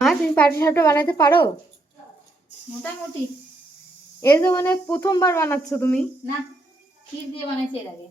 হ্যাঁ তুমি পাটি সাপটা বানাইতে পারো? মোটামুটি। এই যে মানে প্রথমবার বানাচ্ছ তুমি? না ক্ষীর দিয়ে বানাইছে এর আগে।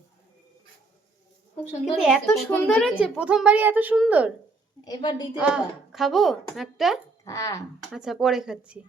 খুব সুন্দর এত সুন্দর হচ্ছে প্রথমবারই এত সুন্দর। এবার দিতে খাব একটা? হ্যাঁ। আচ্ছা পরে খাচ্ছি।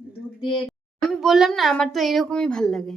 দুধ দিয়ে আমি বললাম না আমার তো এইরকমই ভালো লাগে।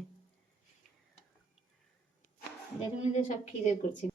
দেখুন যে সব ক্ষীরের করছি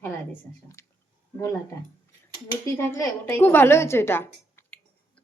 ফেলা দিস সব। গোলাটা। বুদ্ধি থাকলে ওটাই খুব ভালো হয়েছে এটা।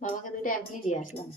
বাবাকে দুটো এখনই দিয়ে আসলাম।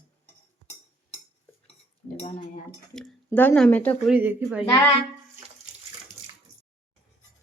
যে বানাই আর কি। দাও না আমি এটা করি দেখি পারি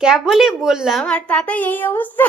কেবলই বললাম আর তাতে এই অবস্থা।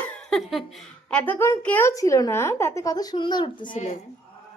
এতক্ষণ কেউ ছিল না তাতে কত সুন্দর উঠতেছিল। হ্যাঁ।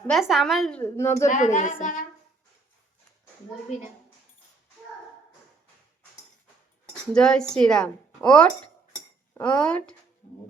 ব্যাস আমার নজর পড়ে গেছে। জয় শ্রীরাম। ওট ওট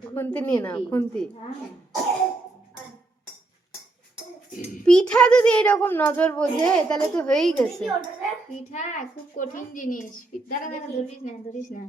খুন্তি নিয়ে নাও খুন্তি হ্যাঁ। পিঠা যদি এরকম নজর বোঝে তাহলে তো হয়েই গেছে পিঠা খুব কঠিন জিনিস দাঁড়া দাঁড়া ধরিস না ধরিস না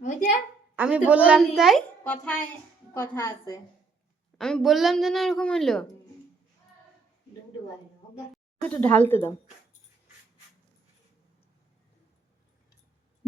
ওই যে আমি বললাম তাই? কথায় কথা আছে। আমি বললাম যে না এরকম হলো একটু ঢালতে দাও।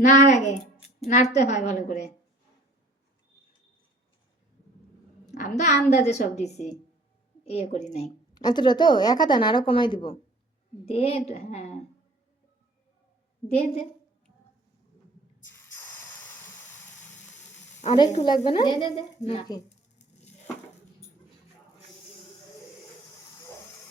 নাড় আগে নাড়তে হয় ভালো করে। আন্দাজে সব দিছি ইয়ে করি নাই। এতটা তো? এক হাতা না আরও কমাই দিব। দে হ্যাঁ। দে দে। আর একটু লাগবে না? দে দে দে নাকি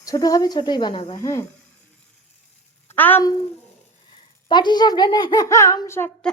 ছোট হবে ছোটই বানাবা হ্যাঁ। আম পাটি সাপটা না আম সাপটা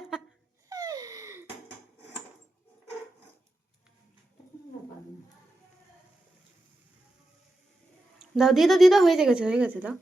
দাও, দিয়ে দাও দিয়ে দাও, হয়ে গেছে হয়ে গেছে, দাও।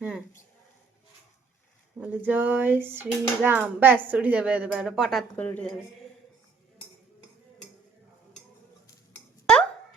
হ্যাঁ। বলে, জয় শ্রীরাম। ব্যাস, উঠে যাবে এবার পটাত করে উঠে যাবে।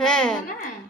হ্যাঁ।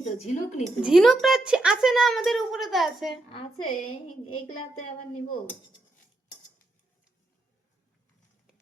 নিত ঝিনুক নিত। ঝিনুকটা আছে- না আমাদের উপরে তো আছে। আছে এইগুলাতে আবার নিব।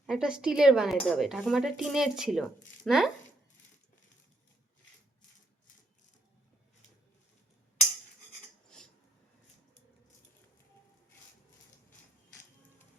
একটা স্টিলের বানাইতে হবে ঠাকুমাটা টিনের ছিল না?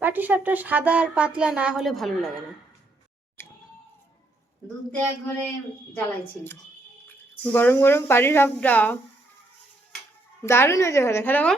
পাটি সাপটা সাদা আর পাতলা না হলে ভালো লাগে না। দুধ দেওয়া ঘরে জ্বালাইছি। গরম গরম পাটি সাপটা দারুণ হয়েছে খেলে খেলা না।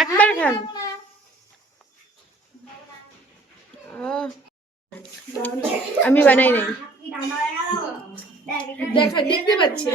একবার খান। আমি বানাই নাই। দেখতে পাচ্ছি।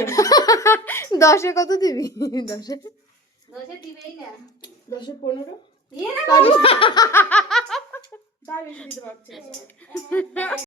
দশে কত দিবি? দশে? দোষে দিবেই না। দশে পনেরো? দিতে পারছি। না।